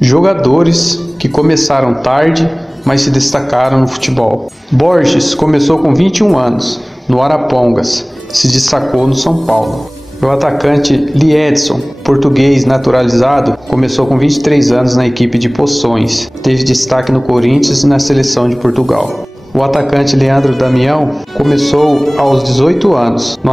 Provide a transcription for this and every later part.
Jogadores que começaram tarde, mas se destacaram no futebol. Borges começou com 21 anos, no Arapongas, se destacou no São Paulo. O atacante Lee Edson, português naturalizado, começou com 23 anos na equipe de Poções, teve destaque no Corinthians e na seleção de Portugal. O atacante Leandro Damião começou aos 18 anos no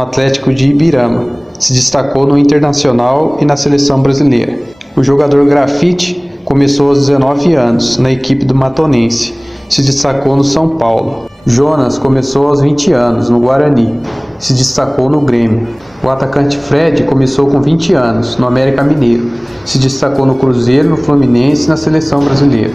Atlético de Ibirama, se destacou no Internacional e na seleção brasileira. O jogador Grafite começou aos 19 anos na equipe do Matonense, se destacou no São Paulo. Jonas começou aos 20 anos no Guarani, se destacou no Grêmio. O atacante Fred começou com 20 anos no América Mineiro, se destacou no Cruzeiro, no Fluminense e na seleção brasileira.